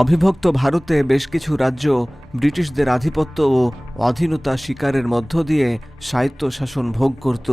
অবিভক্ত ভারতে বেশ কিছু রাজ্য ব্রিটিশদের আধিপত্য ও অধীনতা শিকারের মধ্য দিয়ে স্বায়ত্ত শাসন ভোগ করত।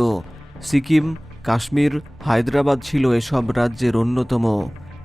সিকিম, কাশ্মীর, হায়দ্রাবাদ ছিল এসব রাজ্যের অন্যতম।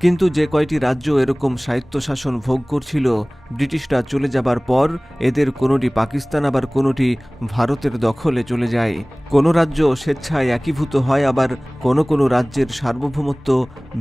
কিন্তু যে কয়টি রাজ্য এরকম স্বায়ত্তশাসন ভোগ করছিল, ব্রিটিশরা চলে যাবার পর এদের কোনোটি পাকিস্তান, আবার কোনোটি ভারতের দখলে চলে যায়। কোনো রাজ্য স্বেচ্ছায় একীভূত হয়, আবার কোনো কোনো রাজ্যের সার্বভৌমত্ব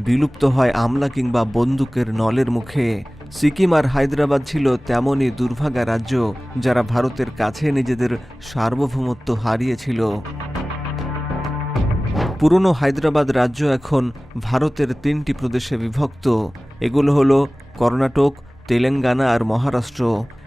বিলুপ্ত হয় আমলা কিংবা বন্দুকের নলের মুখে। সিকিম আর হায়দ্রাবাদ ছিল তেমনই দুর্ভাগা রাজ্য, যারা ভারতের কাছে নিজেদের সার্বভৌমত্ব হারিয়েছিল। পুরনো হায়দ্রাবাদ রাজ্য এখন ভারতের তিনটি প্রদেশে বিভক্ত। এগুলো হলো কর্ণাটক, তেলেঙ্গানা আর মহারাষ্ট্র।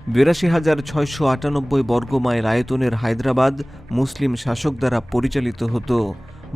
বিরাশি হাজার ছয়শো আটানব্বই বর্গমাইল আয়তনের হায়দ্রাবাদ মুসলিম শাসক দ্বারা পরিচালিত হতো।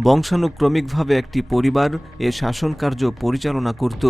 বংশানুক্রমিকভাবে একটি পরিবার এ শাসনকার্য পরিচালনা করত।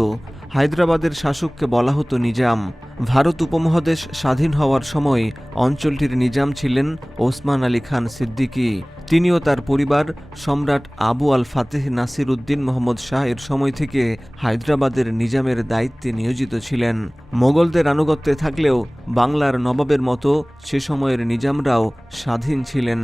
হায়দ্রাবাদের শাসককে বলা হতো নিজাম। ভারত উপমহাদেশ স্বাধীন হওয়ার সময় অঞ্চলটির নিজাম ছিলেন ওসমান আলী খান সিদ্দিকী। তিনিও তার পরিবার, সম্রাট আবু আল ফাতেহ নাসির উদ্দিন মোহাম্মদ শাহ এর সময় থেকে হায়দ্রাবাদের নিজামের দায়িত্বে নিয়োজিত ছিলেন। মোগলদের আনুগত্যে থাকলেও বাংলার নবাবের মতো সে সময়ের নিজামরাও স্বাধীন ছিলেন।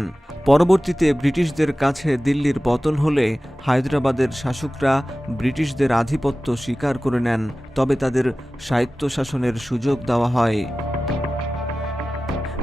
পরবর্তীতে ব্রিটিশদের কাছে দিল্লির পতন হলে হায়দ্রাবাদের শাসকরা ব্রিটিশদের আধিপত্য স্বীকার করে নেন, তবে তাদের স্বায়ত্তশাসনের সুযোগ দেওয়া হয়।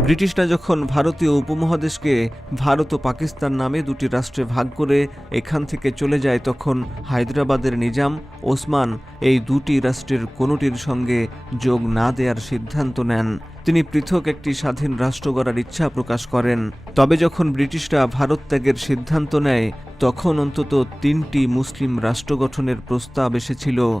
ব্রিটিশরা যখন ভারতীয় উপমহাদেশকে ভারত ও পাকিস্তান নামে দুটি রাষ্ট্রে ভাগ করে এখান থেকে চলে যায়, তখন হায়দ্রাবাদের নিজাম ওসমান এই দুটি রাষ্ট্রের কোনোটির সঙ্গে যোগ না দেওয়ার সিদ্ধান্ত নেন। তিনি পৃথক একটি স্বাধীন রাষ্ট্র গড়ার ইচ্ছা প্রকাশ করেন। তবে যখন ব্রিটিশরা ভারত ত্যাগের সিদ্ধান্ত নেয় তখন অন্তত তিনটি মুসলিম রাষ্ট্র গঠনের প্রস্তাব এসেছিল।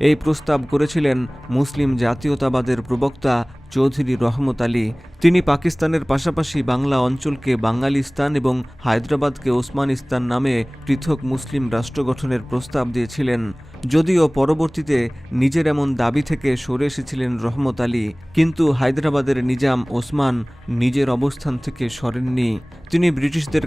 এই প্রস্তাব করেছিলেন মুসলিম জাতীয়তাবাদের প্রবক্তা চৌধুরী রহমত আলী। তিনি পাকিস্তানের পাশাপাশি বাংলা অঞ্চলকে বাঙালিস্তান এবং হায়দ্রাবাদকে ওসমানিস্তান নামে পৃথক মুসলিম রাষ্ট্র গঠনের প্রস্তাব দিয়েছিলেন। যদিও পরবর্তীতে নিজের এমন দাবি থেকে সরে এসেছিলেন রহমত আলী, কিন্তু হায়দ্রাবাদের নিজাম ওসমান নিজের অবস্থান থেকে সরেননি। তিনি ব্রিটিশদের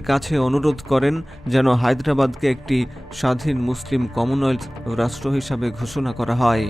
কাছে অনুরোধ করেন যেন হায়দ্রাবাদকে একটি স্বাধীন মুসলিম কমনওয়েলথ রাষ্ট্র হিসাবে ঘোষণা করা হয়।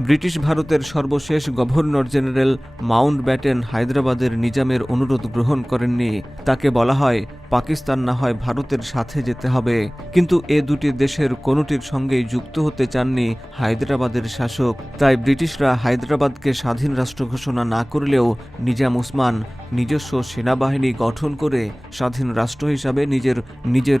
ব্রিটিশ ভারতের সর্বশেষ গভর্নর জেনারেল মাউন্ট ব্যাটেন হায়দ্রাবাদের নিজামের অনুরোধ গ্রহণ করেননি। তাকে বলা হয় পাকিস্তান না হয় ভারতের সাথে যেতে হবে। কিন্তু এ দুটি দেশের কোনোটির সঙ্গেই যুক্ত হতে চাননি হায়দ্রাবাদের শাসক। তাই ব্রিটিশরা হায়দ্রাবাদকে স্বাধীন রাষ্ট্র ঘোষণা না করলেও নিজাম উসমান নিজস্ব সেনাবাহিনী গঠন করে স্বাধীন রাষ্ট্র হিসাবে নিজের নিজের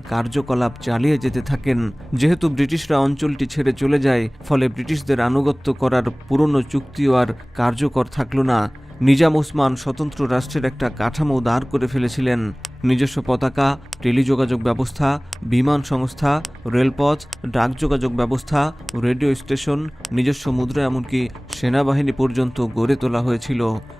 কার্যকলাপ চালিয়ে যেতে থাকেন। যেহেতু ব্রিটিশরা অঞ্চলটি ছেড়ে চলে যায়, ফলে ব্রিটিশদের আনুগত্য করার পুরনো চুক্তিও আর কার্যকর থাকল না। নিজাম ওসমান স্বতন্ত্র রাষ্ট্রের একটা কাঠামো দাঁড় করে ফেলেছিলেন। নিজস্ব পতাকা, টেলিযোগাযোগ ব্যবস্থা, বিমান সংস্থা, রেলপথ, ডাক যোগাযোগ ব্যবস্থা, রেডিও স্টেশন, নিজস্ব মুদ্রা এমনকি সেনাবাহিনী পর্যন্ত গড়ে তোলা হয়েছিল।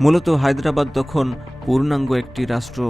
মূলত হায়দ্রাবাদ তখন পূর্ণাঙ্গ একটি রাষ্ট্র।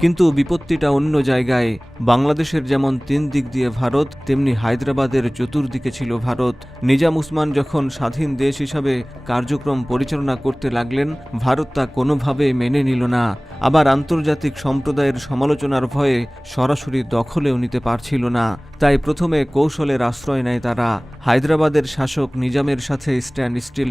কিন্তু বিপত্তিটা অন্য জায়গায়। বাংলাদেশের যেমন তিন দিক দিয়ে ভারত, তেমনি হায়দ্রাবাদের চতুর্দিকে ছিল ভারত। নিজাম উসমান যখন স্বাধীন দেশ হিসাবে কার্যক্রম পরিচালনা করতে লাগলেন, ভারত তা কোনোভাবে মেনে নিল না। আবার আন্তর্জাতিক সম্প্রদায়ের সমালোচনার ভয়ে সরাসরি দখলেও নিতে পারছিল না। তাই প্রথমে কৌশলের আশ্রয় নেয় তারা। হায়দ্রাবাদের শাসক নিজামের সাথে স্ট্যান্ড স্টিল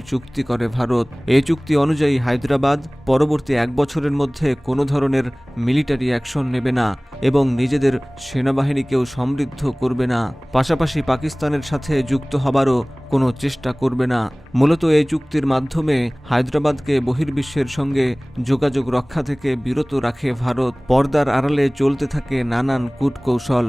চুক্তি করে ভারত। এই চুক্তি অনুযায়ী হায়দ্রাবাদ পরবর্তী এক বছরের মধ্যে কোনো ধরনের মিলিটারি অ্যাকশন নেবে না এবং নিজেদের সেনাবাহিনীকেও সমৃদ্ধ করবে না। পাশাপাশি পাকিস্তানের সাথে যুক্ত হবারও কোনো চেষ্টা করবে না। মূলত এই চুক্তির মাধ্যমে হায়দ্রাবাদকে বহির্বিশ্বের সঙ্গে যোগাযোগ রক্ষা থেকে বিরত রাখে ভারত। পর্দার আড়ালে চলতে থাকে নানান কূটকৌশল।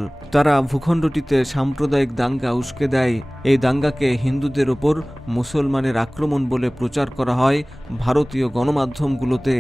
তারা ভূখণ্ডটিতে সাম্প্রদায়িক দাঙ্গা উস্কে দেয়। এই দাঙ্গাকে হিন্দুদের ওপর মুসলমানের আক্রমণ বলে প্রচার করা হয় ভারতীয় গণমাধ্যমগুলোতে।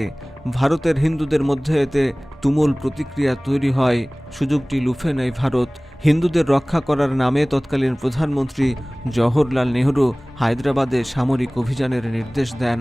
ভারতের হিন্দুদের মধ্যে এতে তুমুল প্রতিক্রিয়া তৈরি হয়। সুযোগটি লুফে নেয় ভারত। হিন্দুদের রক্ষা করার নামে তৎকালীন প্রধানমন্ত্রী জওহরলাল নেহরু হায়দ্রাবাদে সামরিক অভিযানের নির্দেশ দেন।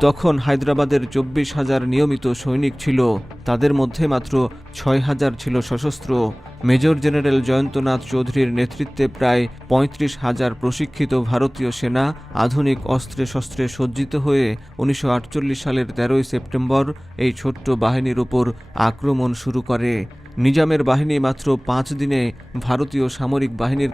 তখন হায়দ্রাবাদের চব্বিশ হাজার নিয়মিত সৈনিক ছিল, তাদের মধ্যে মাত্র ছয় হাজার ছিল সশস্ত্র। মেজর জেনারেল জয়ন্তনাথ চৌধুরীর নেতৃত্বে প্রায় পঁয়ত্রিশ হাজার প্রশিক্ষিত ভারতীয় সেনা আধুনিক অস্ত্রে শস্ত্রে সজ্জিত হয়ে উনিশশো আটচল্লিশ সালের তেরোই সেপ্টেম্বর এই ছোট্ট বাহিনীর উপর আক্রমণ শুরু করে। নিজামের বাহিনী মাত্র পাঁচ দিনে ভারতীয় সামরিক বাহিনীর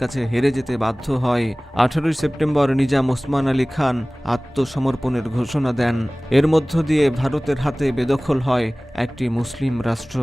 কাছে হেরে যেতে বাধ্য হয়। আঠারোই সেপ্টেম্বর নিজাম ওসমান আলী খান আত্মসমর্পণের ঘোষণা দেন। এর মধ্য দিয়ে ভারতের হাতে বেদখল হয় একটি মুসলিম রাষ্ট্র।